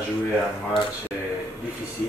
A joué un match euh, difficile,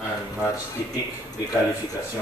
un match typique de qualification.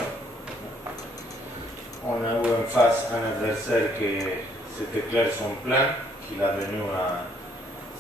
On a eu en face un adversaire qui c'était clair son plan, qu'il a venu à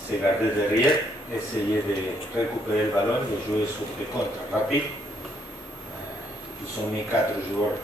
se garder derrière, essayer de récupérer le ballon, de jouer sur des contre rapides. Euh, Ils ont mis quatre joueurs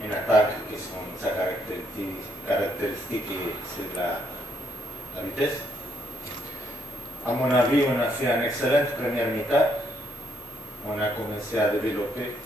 en attaque qui sont sa caractéristique, caractéristique c'est la vitesse. À mon avis, on a fait une excellente première mi-temps. On a commencé à développer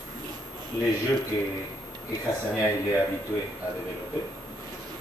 les jeux que, que Hassania il est habitué à développer.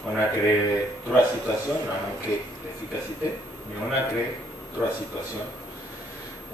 On a créé trois situations, on a manqué d'efficacité, mais on a créé trois situations.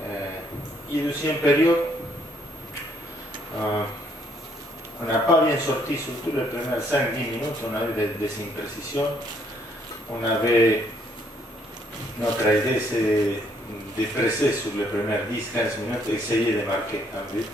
Euh, et deuxième période, euh, on n'a pas bien sorti, surtout les premières 5-10 minutes, on a eu des, des imprécisions. On avait notre idée, c'est de presser sur les premières 10-15 minutes, essayer de marquer un but.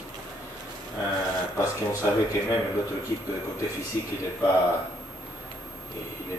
Euh, parce qu'on savait que même l'autre équipe, côté physique, il n'est pas,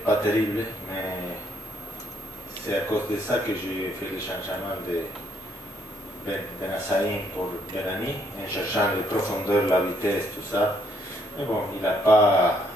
pas terrible, mais c'est à cause de ça que j'ai fait le changement de Ben, pour Benani, en cherchant les profondeurs, la vitesse, tout ça. Mais bon, il n'a pas,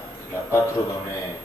pas trop donné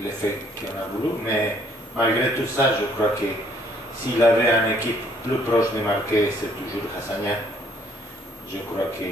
l'effet qu'on a voulu, mais malgré tout ça, je crois que s'il avait une équipe plus proche de marquer, c'est toujours Hassania. Je crois que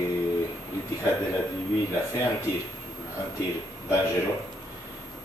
l'Itihad de la Divi, il a fait un tir, un dangereux.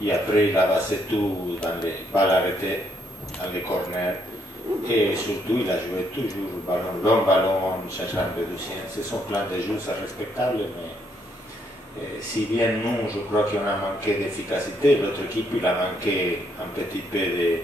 Et après, il a passé tout dans les balles arrêtées, dans les corners. Et surtout, il a joué toujours le ballon, long ballon, cherchant le deuxième. C'est son plan de jeu, c'est respectable, mais si bien nous, je crois qu'on a manqué d'efficacité, l'autre équipe, il a manqué un petit peu de,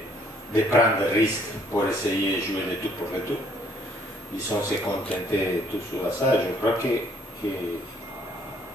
de prendre des risques pour essayer de jouer le tout pour le tout. Ils ont se contentés tout sur ça. Je crois qu'ils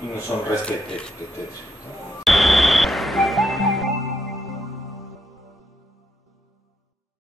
nous ont respectés, peut-être.